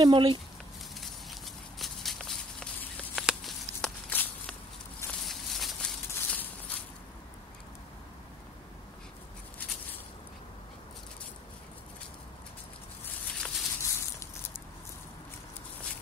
in, Molly.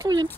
Come on in.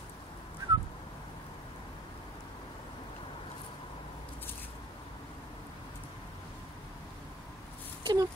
Come on.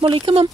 Molly, come on.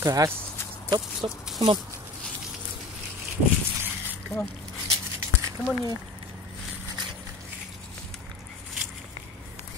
Grass. Stop, stop. Come on. Come on. Come on, you.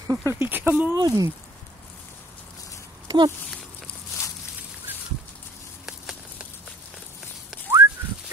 Molly, come on. Come on.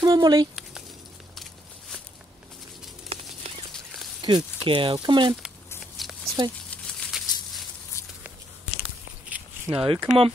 Come on, Molly. Good girl. Come on in. This way. No, come on.